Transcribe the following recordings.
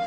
A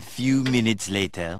few minutes later.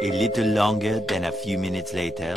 A little longer than a few minutes later.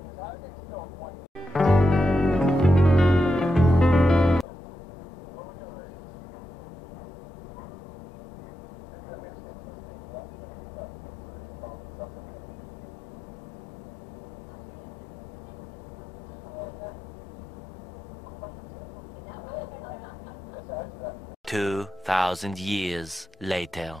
Two thousand years later.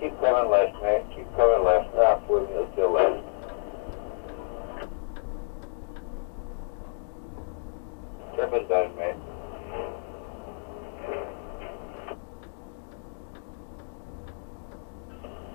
Keep coming left, mate. Keep coming left. Meters to the left. Coming down, mate.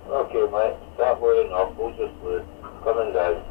Okay, mate. Start loading up. We'll just load. Coming down.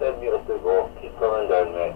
Ten meters to go. Keep coming down, mate.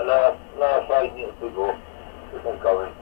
Another, another five meters to go. Keep on coming.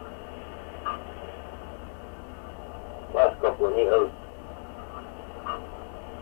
Last couple of meters.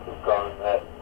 Keep coming, mate. Eh,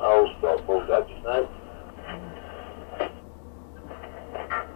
I'll stop both that just now.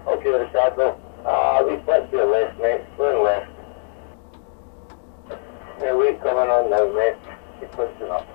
Okay, Ricardo. Ah, we flipped to the left, mate. Going left. Yeah, wait coming on now, mate. Keep punching up.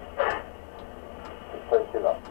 Keep punching up.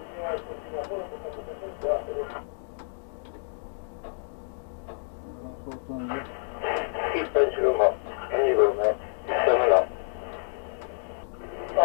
Keep punching them up. There you go, mate. Keep coming up.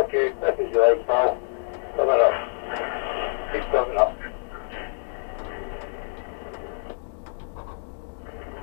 Okay, that is your right, pal. Coming up. Keep coming up.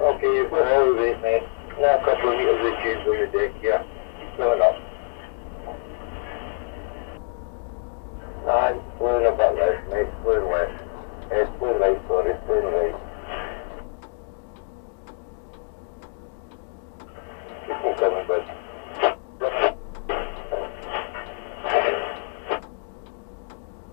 Okay, you've got all the way, mate. Now a couple of meters of change on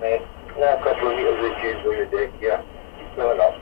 man. Now a couple of little ridges on the deck, yeah. It's going.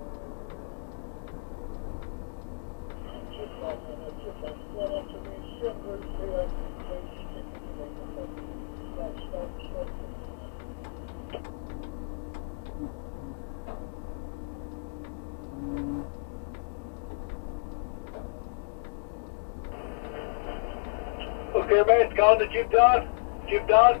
Calling the jib down. jib down.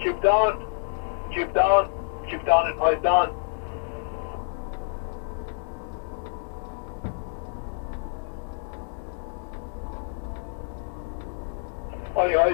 jib down. jib down. jib down and pipe down.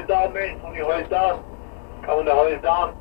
On eyes down, mate. On your eyes down. Coming the eyes down.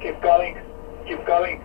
Keep going. Keep going.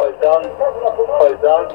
Eyes down. Eyes down.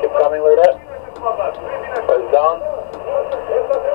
Keep coming that. Eyes down.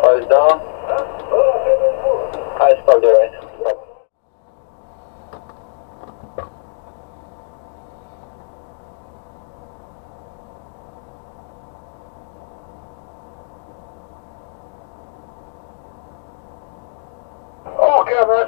Eyes down. Eyes stop there, right?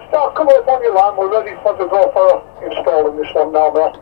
Stop. Okay, mate, up on your line. We're ready for to go for installing this one now, mate.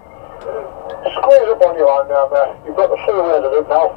Squeeze up on your line now, mate. You've got the silhouette of it now.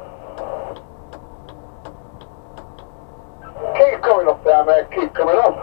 Keep coming up there, mate. Keep coming up.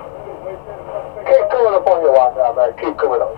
Keep coming up on your line now, mate. Keep coming up.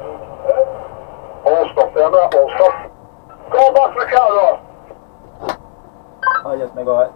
All stop there, mate. All stop. Go back, Ricardo. Oh, yes, may go ahead.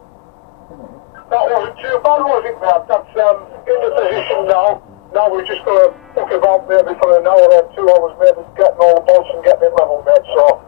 That wasn't too bad, was it, mate? That's um, in the position now. Now we're just going to think about maybe for an hour or two hours, maybe getting all the bolts and getting it level, mate. So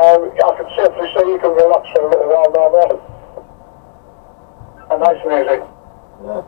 um, I can safely say you can relax for a little while now, mate. And nice and easy. Yeah.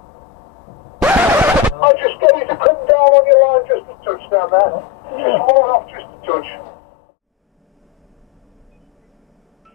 I just get you to come down on your line just a touch now, mate. Just hold off just a touch.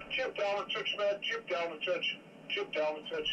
Chip down a touch, mate. Chip down a touch. Chip down a touch.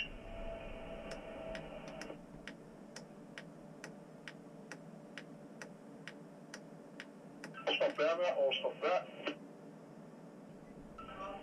Mate. All stop there.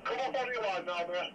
Come up on your line now, mate.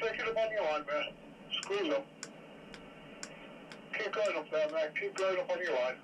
Take it up on your line, mate. Squeeze up. Keep going up there, mate. Keep going up on your line.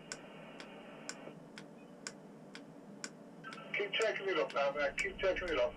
Keep taking it up now, mate. Keep taking it up.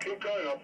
Keep going up.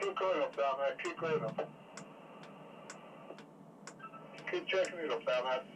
Keep going up there, mate. Keep going up. Keep taking it up there, mate.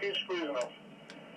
Keep squeezing up.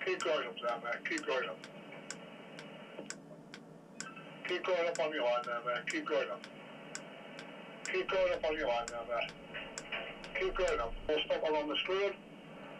Keep going up there, mate. Keep going up. Keep going up on your line there, mate. Keep going up. Keep going up on your line there, mate. Keep going up. We'll stop along the screen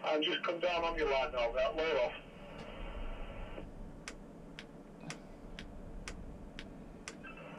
and just come down on your line now, mate. Lay off.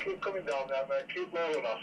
Keep coming down there, mate. Keep rolling off.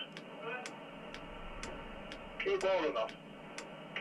Keep rolling off.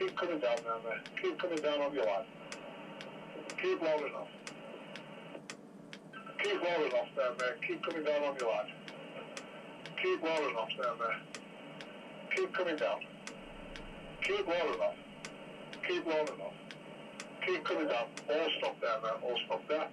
Keep coming down there, mate. Keep coming down on your line. Keep rolling off. Keep rolling off there, mate. Keep coming down on your line. Keep rolling off there, mate. Keep coming down. Keep rolling off. Keep rolling off. Keep coming down. All stop there, mate. All stop there.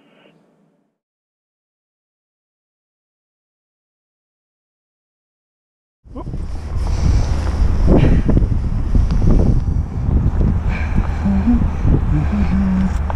Mm-hmm.